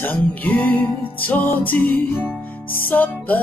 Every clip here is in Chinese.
曾遇挫折失败，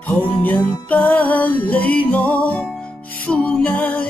旁人不理我呼嗌，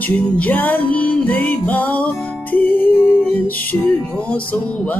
全因你某天输我数怀，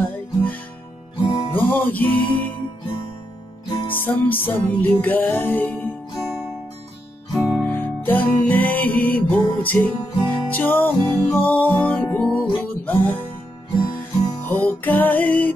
我已深深了解，但你无情。将爱活埋，何解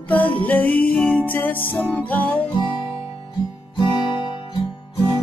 不理这心态？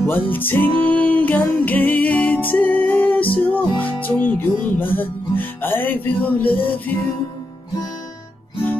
还请紧记这手中拥吻，I will love you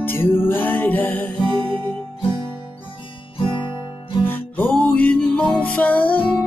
till I die。无缘无份，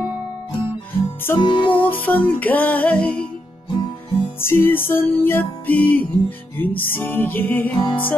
怎么分解？痴心一片，原是孽债。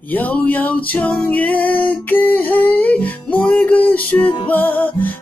悠悠长夜，记起每句说话。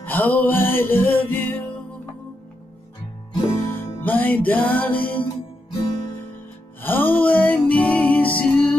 How I love you, my darling. How I miss you.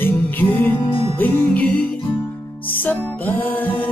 宁愿永远失败。